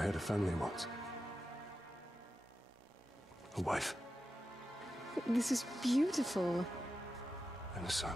I had a family once. A wife This is beautiful. and a son.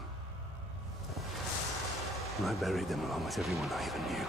And I buried them along with everyone I even knew.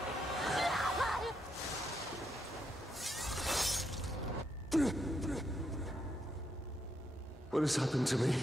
What has happened to me?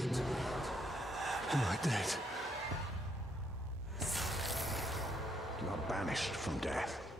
Am I dead? You are banished from death.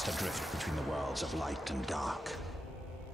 Cast adrift between the worlds of light and dark.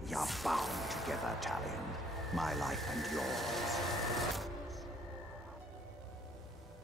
We are bound together, Talion. My life and yours.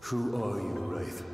Who are you, Wraith?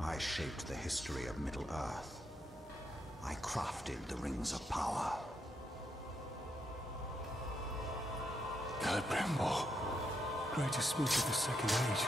I shaped the history of Middle-earth. I crafted the Rings of Power. Celebrimbor, greatest smith of the Second Age.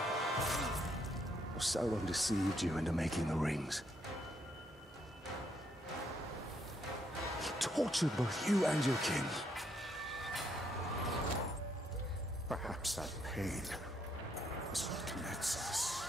Sauron deceived you into making the rings. Tortured both you and your kin. Perhaps that pain is what connects us.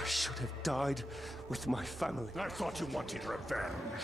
I should have died with my family. I thought you wanted revenge.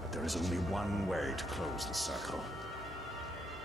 But there is only one way to close the circle.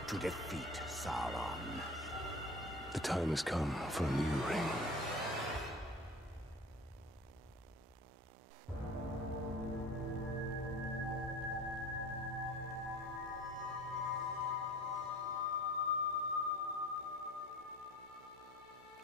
To defeat Sauron. The time has come for a new ring.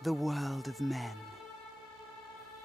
The world of men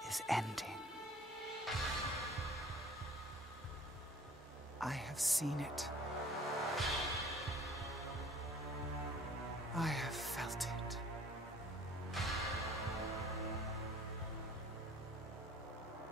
is ending. I have seen it. I have felt it.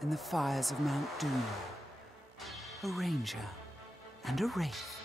In the fires of Mount Doom, a ranger and a wraith,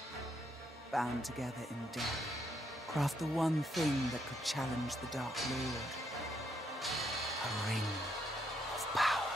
bound together in death, craft the one thing that could challenge the Dark Lord. A ring of power.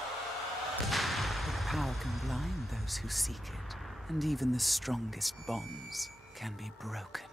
But power can blind those who seek it, and even the strongest bonds can be broken.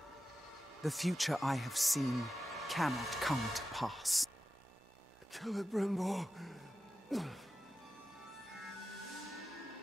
The future I have seen cannot come to pass. Celebrimbor.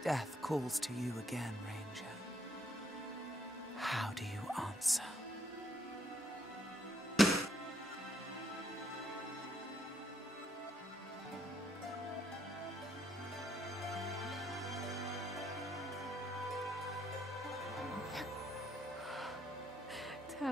Death calls to you again, Ranger. How do you answer?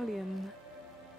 Talion,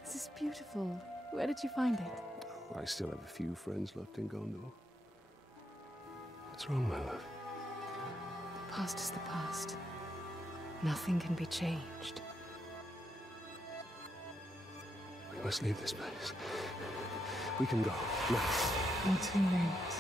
this is beautiful. Where did you find it? Oh, I still have a few friends left in Gondor. What's wrong, my love? The past is the past. Nothing can be changed. We must leave this place. We can go now. You're too late.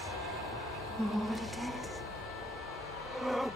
We're already dead.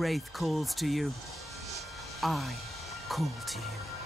Wraith calls to you. I call to you.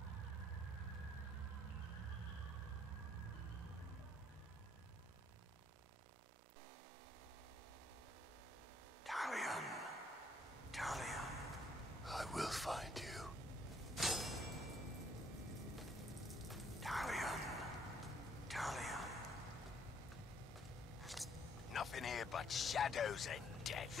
But shadows and death?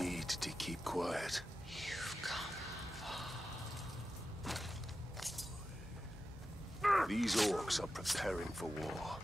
Need to keep quiet. You've come. These orcs are preparing for war.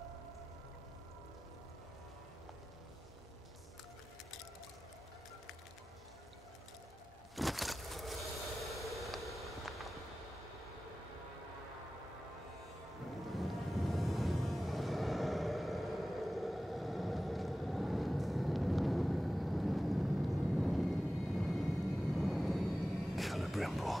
Celebrimbor,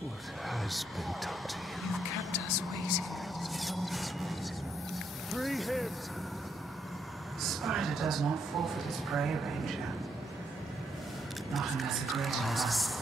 what has been done to you? You've kept us waiting. Three heads! Spider does not forfeit his prey, Ranger. Not unless a greater loss.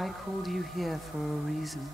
I called you here for a reason.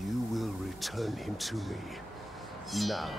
You. You will return him to me. Now.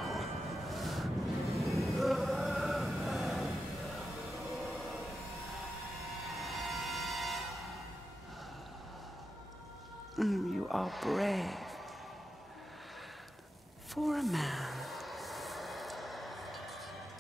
Mm, You are brave. For a man.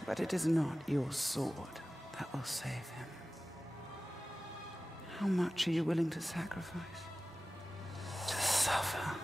But it is not your sword that will save him. How much are you willing to sacrifice? To suffer.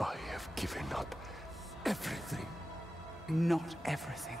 I have given up everything. Not everything.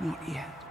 Not yet.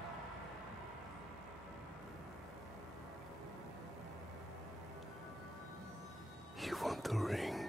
You want the ring?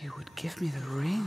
You would give me the ring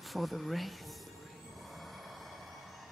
for the wraith.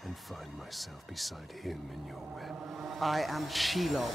And find myself beside him in your. I am Shelob,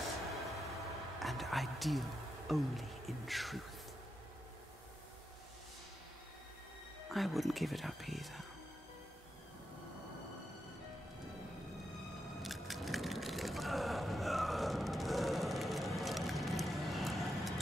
and I deal only in truth. I wouldn't give it up either.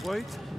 Wait.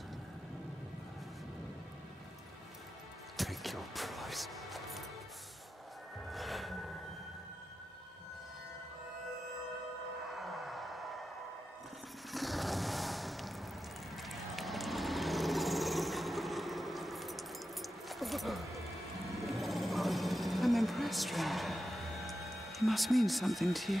Must mean something to you.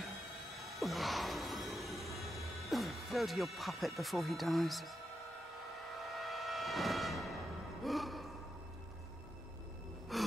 Go to your puppet before he dies. You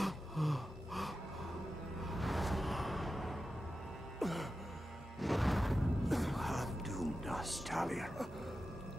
have doomed us, Talion.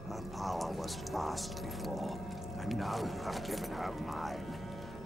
Her power was vast before, and And now you have given her mine.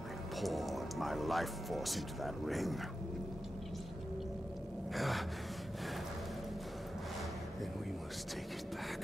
I poured my life force into that ring. Then we must take it back.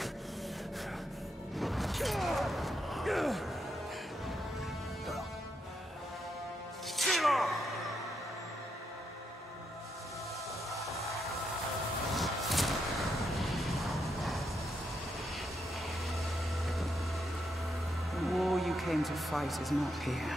The war you came to fight is not here.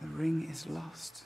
The ring is lost.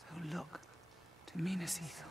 So look to Minas Ithil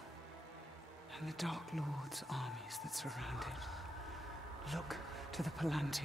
and the Dark Lord's armies that surround it. Look to the Palantir.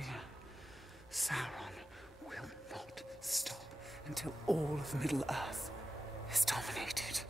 Sauron will not stop until all of Middle-earth is dominated.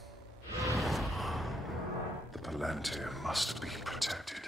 The Palantir must be protected.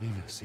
Minas.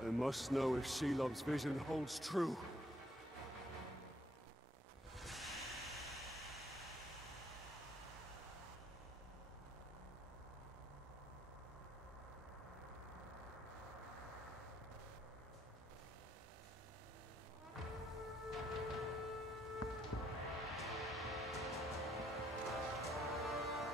I must know if Shelob's vision holds true.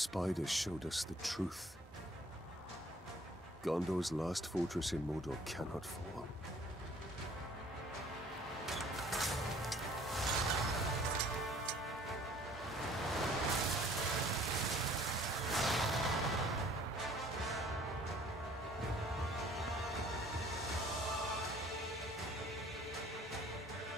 The spiders showed us the truth. Gondor's last fortress in Mordor cannot fall.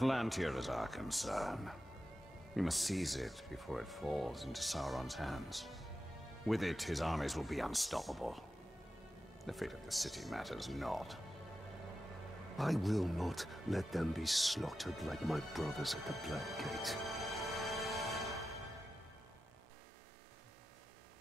Palantir is our concern. We must seize it before it falls into Sauron's hands. With it, his armies will be unstoppable. The fate of the city matters not. I will not let them be slaughtered like my brothers at the Black Gate.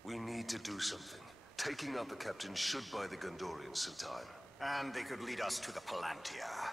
We need to do something. Taking out the captain should buy the Gondorians some time. And they could lead us to the Palantir.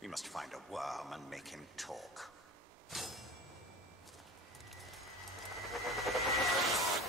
We must find a worm and make him talk.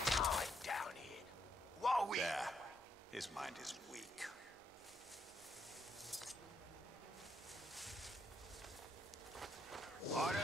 Hide down here. What are we? There. His mind is weak.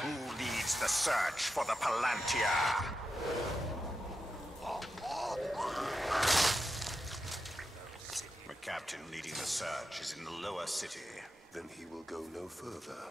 Who leads the search for the Palantir? The captain leading the search is in the lower city. Then he will go no further.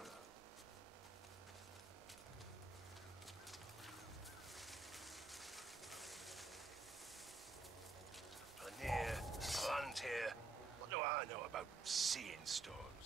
Palantir, Palantir. What do I know about seeing storms?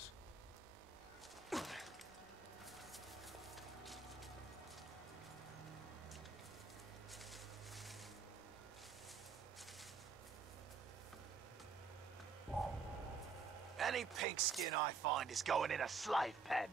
Pink skin I find is going in a slave pen.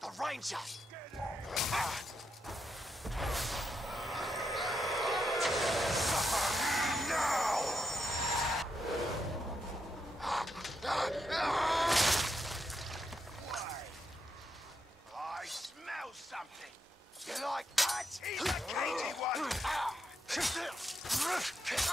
The Ranger! Ah!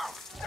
Stop!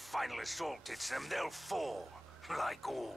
Final assault hits them, they'll fall. Like all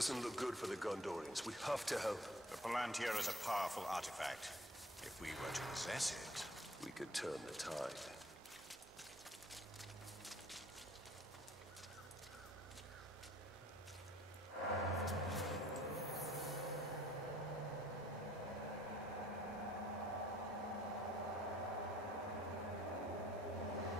doesn't look good for the Gondorians. We have to help. The Palantir is a powerful artifact. If we were to possess it, We could turn the tide.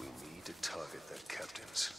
We need to target their captains.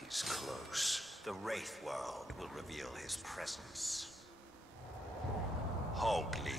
He's close. The Wraith world will reveal his presence. Hoglink.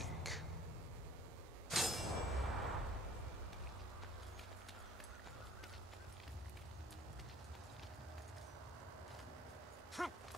Wave hm.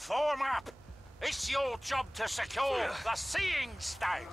Form up! It's your job to secure the Seeing Stone.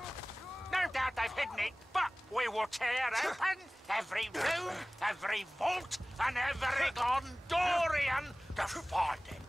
No doubt they've hidden it, but we will tear open every room, every vault, and every Gondorian to find it.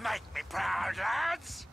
Make me proud, lads!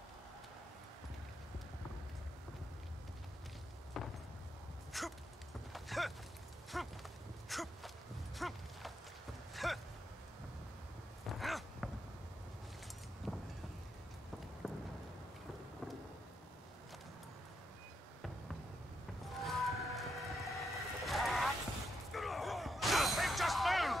They've just moved!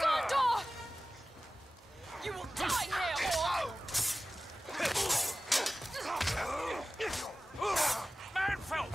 Gondor! You will die here, Orc! Manfield!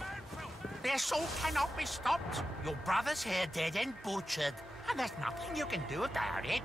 The assault cannot be stopped. Your brother's here dead and butchered, and there's nothing you can do about it.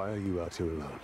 Why are you out here alone?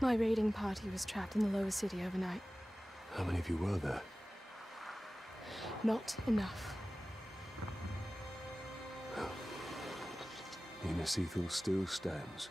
My raiding party was trapped in the lower city overnight. How many of you were there? Not enough. Minas Ithil still stands.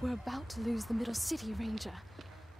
We're about to lose the Middle City, Ranger.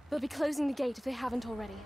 They'll be closing the gate if they haven't already.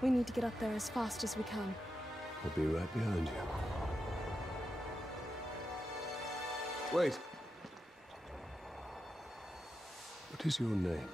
We need to get up there as fast as we can. I'll be right behind you. Wait. What is your name?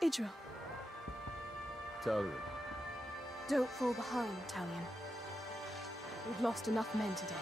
Idril. Talion. Don't fall behind, Talion. We've lost enough men today.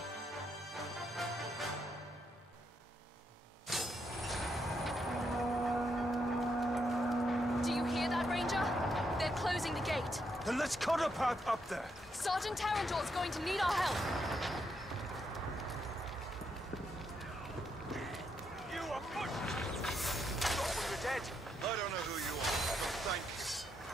Do you hear that, Ranger? They're closing the gate. Then let's cut up there. Sergeant Tarandor's going to need our help.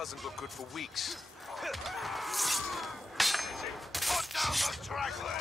hasn't looked good for weeks. Put down the straggler!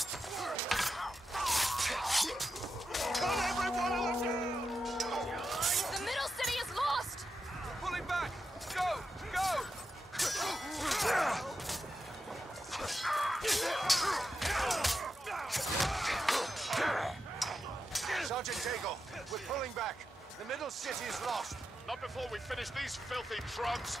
these filthy drugs.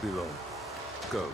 Be long. Go.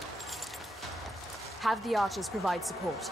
Have the archers provide support.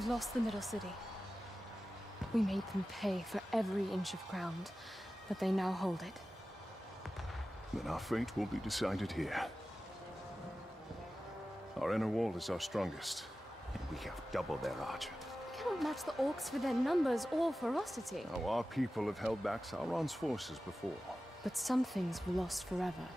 We've lost the Middle City. We made them pay for every inch of ground, but they now hold it. Then our fate will be decided here. Our inner wall is our strongest, and we have double their archer. We cannot match the orcs for their numbers or ferocity. Now, our people have held back Sauron's forces before. But some things were lost forever.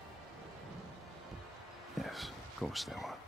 Yes, of course they were.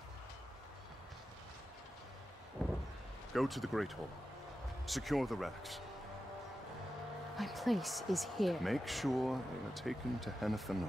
Go to the Great Hall. Secure the relics. My place is here. Make sure they are taken to Henneth Annûn.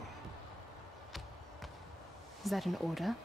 Is that an order?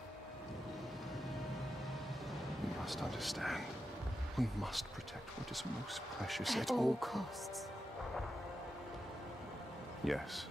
You must understand. We must protect what is most precious At at all all costs. Yes.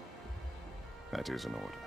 That is an order.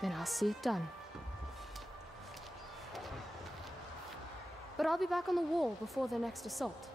Then I'll see it done. But I'll be back on the wall before their next assault.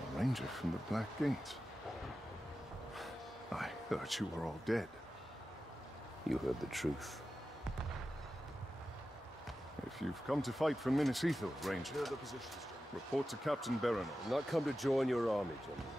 A ranger from the Black Gate. I thought you were all dead. You heard the truth. If you've come to fight for Minas Ithil, Ranger, the positions, report to Captain Baranor. I've not come to join your army, General,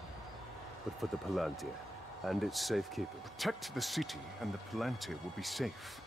but for the Palantir and its safekeeping. Protect the city, and the Palantir will be safe.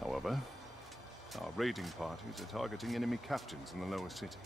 However, our raiding parties are targeting enemy captains in the lower city.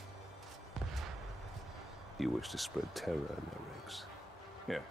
You wish to spread terror in their ranks. Yes.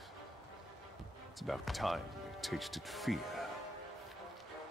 It's about time they tasted fear.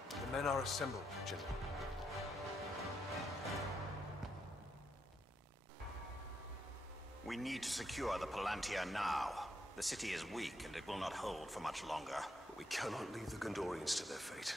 The men are assembled, General. We need to secure the Palantir now. The city is weak and it will not hold for much longer. But we cannot leave the Gondorians to their fate.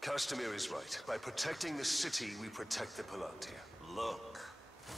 Castamir is right. By protecting the city, we protect the Palantir. Look,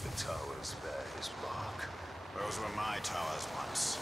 The towers bear his mark. those were my towers once.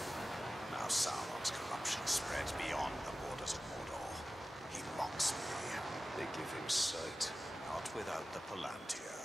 Now Sauron's corruption spreads beyond the borders of Mordor. He mocks me, They give him sight. not without the Palantir.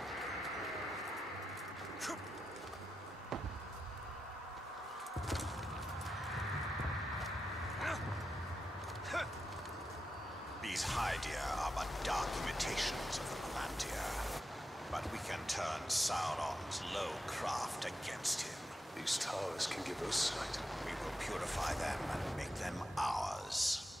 Sauron's low craft against him. These towers can give us sight. We will purify them and make them ours.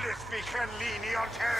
Lithviken Linionten! Here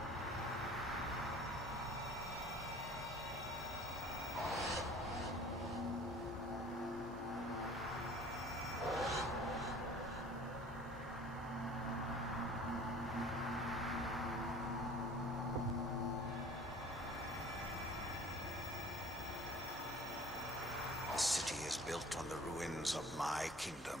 built on the ruins of my kingdom,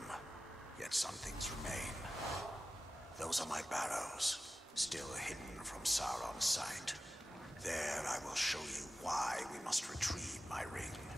yet some things remain. Those are my barrows, still hidden from Sauron's sight. There I will show you why we must retrieve my ring.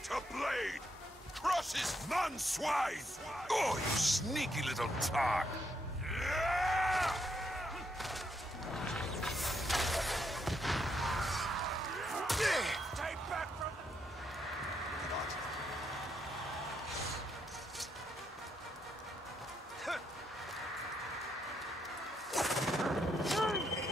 Me blade to blade! Cross his man swine! Oh, you sneaky little tark! Take back from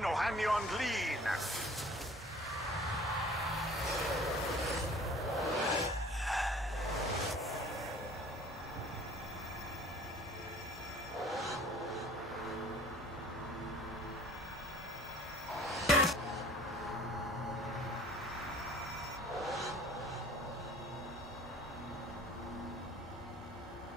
Fenno hanni on lean.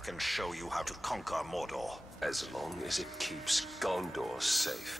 I can show you how to conquer Mordor. As long as it keeps Gondor safe.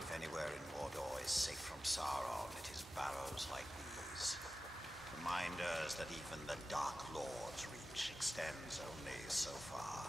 If anywhere in Mordor is safe from Sauron, it is barrows like these. Reminders that even the Dark Lord's reach extends only so far.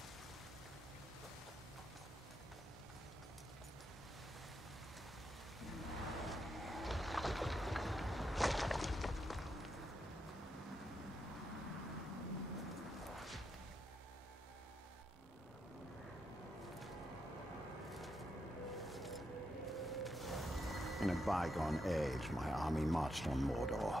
In a bygone age, my army marched on Mordor.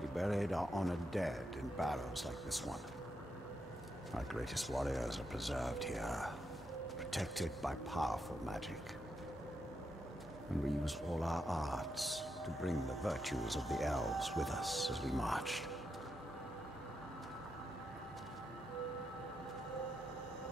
We buried our honored dead in barrows like this one. Our greatest warriors are preserved here, protected by powerful magic. And we used all our arts to bring the virtues of the elves with us as we marched.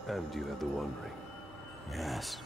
And you had the One Ring. Yes.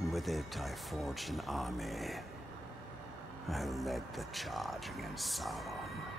With it, I forged an army. I led the charge against Sauron.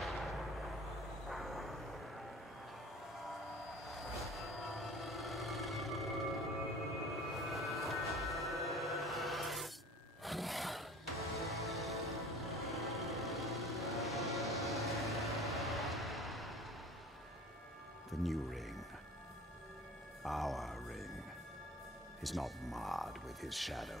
Is not marred with his shadow.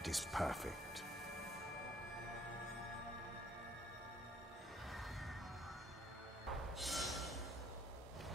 It is perfect.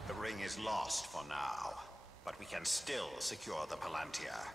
The ring is lost for now, but we can still secure the Palantir.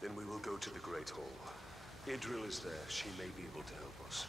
Then we will go to the Great Hall. Idril is there. She may be able to help us.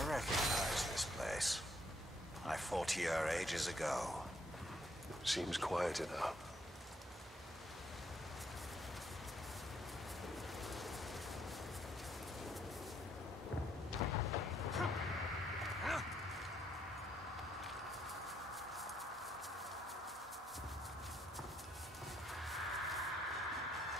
I recognize this place. I fought here ages ago. Seems quieter now.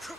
Has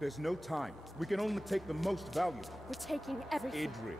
There's no time. We can only take the most valuable. We're taking everything. Idril.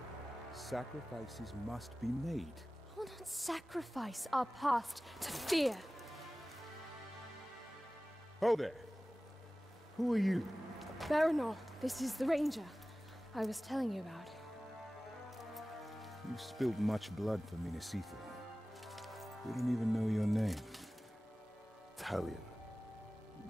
Sacrifices must be made. I will not sacrifice our past to fear. Oh there. Who are you? Baranor, this is the Ranger I was telling you about. You've spilled much blood for Minas Ithil. We don't even know your name. Talion.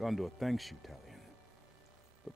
Gondor thanks you, Talion.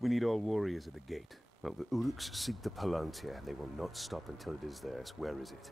But we need all warriors at the gate. Well, the Uruks seek the Palantir, and they will not stop until it is theirs. Where is it?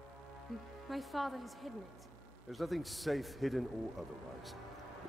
My father has hidden it. There's nothing safe, hidden, or otherwise.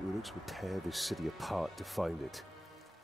The Uruks would tear this city apart to find it.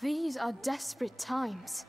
These are desperate times.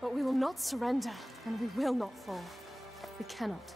But we will not surrender, and we will not fall. We cannot.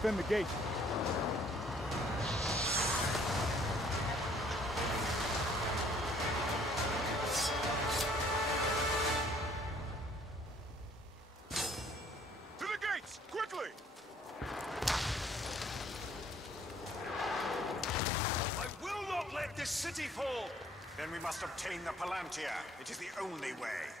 Fall! Then we must obtain the Palantir. It is the only way.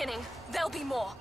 Beginning. There'll be more.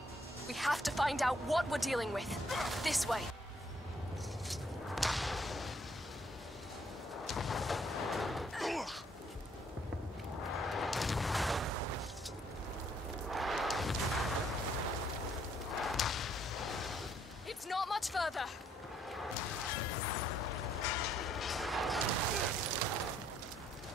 We have to find out what we're dealing with. This way.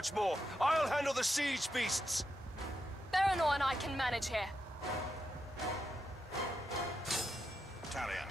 Much more. I'll handle the siege beasts. Baranor and I can manage here. Talion,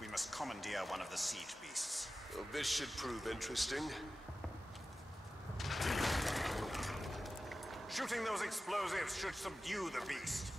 we must commandeer one of the siege beasts. Well, this should prove interesting. Shooting those explosives should subdue the beast.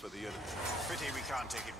For the enemy. Pity we can't take it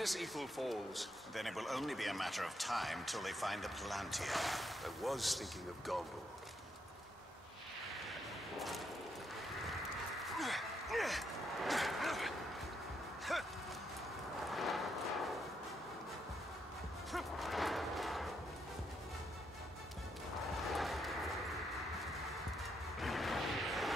If Minas Ithil falls, Then it will only be a matter of time till they find the Palantir. I was thinking of Gondor.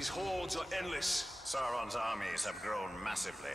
These hordes are endless. Sauron's armies have grown massively.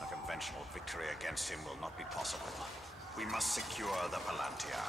A conventional victory against him will not be possible. We must secure the Palantir.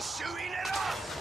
shooting at us!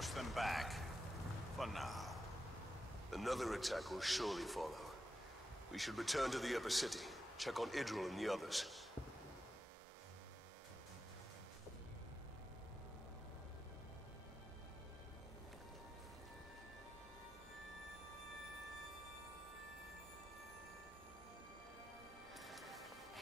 Push them back. For now. Another attack will surely follow. We should return to the upper city, check on Idril and the others.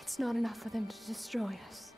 It's not enough for them to destroy us.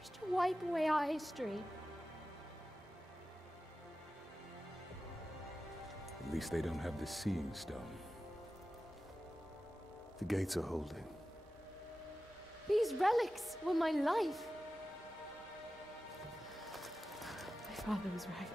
Wish to wipe away our history. At least they don't have the Seeing Stone. The gates are holding. These relics were my life. My father was right.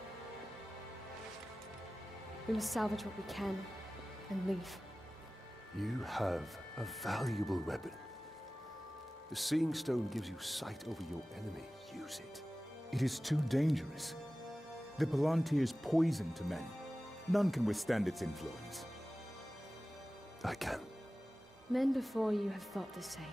We must salvage what we can and leave. You have a valuable weapon. The Seeing Stone gives you sight over your enemy. Use it. It is too dangerous. The Palantir is poison to men. None can withstand its influence. I can. Men before you have thought the same.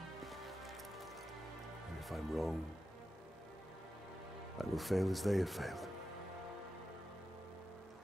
And if If I'm wrong, I will fail as they have failed.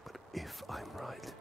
But if I'm right,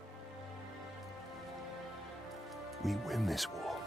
we win this war.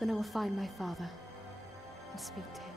Then I will find my father and speak to him.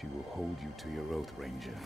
She will hold you to your oath, Ranger.